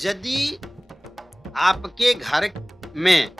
यदि आपके घर में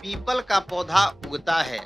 पीपल का पौधा उगता है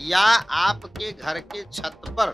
या आपके घर के छत पर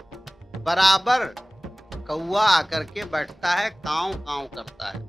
बराबर कौआ आकर के बैठता है, काव काव करता है,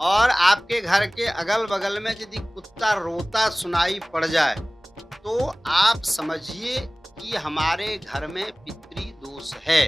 और आपके घर के अगल बगल में यदि कुत्ता रोता सुनाई पड़ जाए तो आप समझिए कि हमारे घर में पितृ दोष है।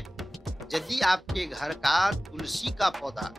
यदि आपके घर का तुलसी का पौधा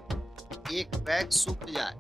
एक बैग सूख जाए।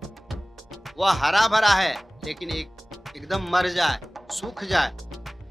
वह हरा भरा है, लेकिन एक, एकदम मर जाए, सूख जाए।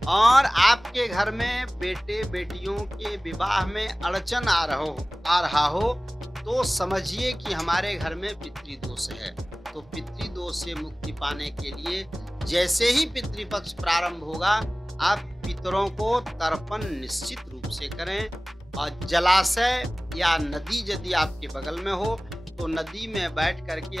और आपके घर में बेटे, बेटियों के विवाह में अड़चन आ रहा हो आ रहा हो तो समझिए कि हमारे घर में पितृदोष है। तो पितृदोष से मुक्ति पाने के लिए जैसे ही पितृपक्ष प्रारंभ होगा, आप पितरों को तर्पण निश्चित रूप से करें। और जलाशय या नदी यदि आपके बगल में हो तो नदी में बैठ करके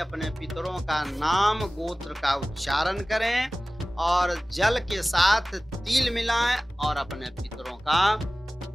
अपने पितरों का नाम गोत्र का उच्चारण करें और जल के साथ तिल मिलाएँ और अपने पितरों का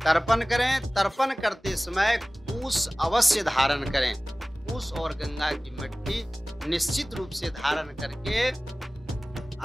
तर्पण करें। तर्पण करते समय कुश अवश्य धारण करें। कुश और गंगा की मिट्टी निश्चित रूप से धारण करके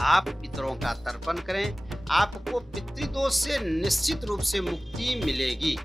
आप पितरों का तर्पण करें। आपको पितृदोष से निश्चित रूप से मुक्ति मिलेगी।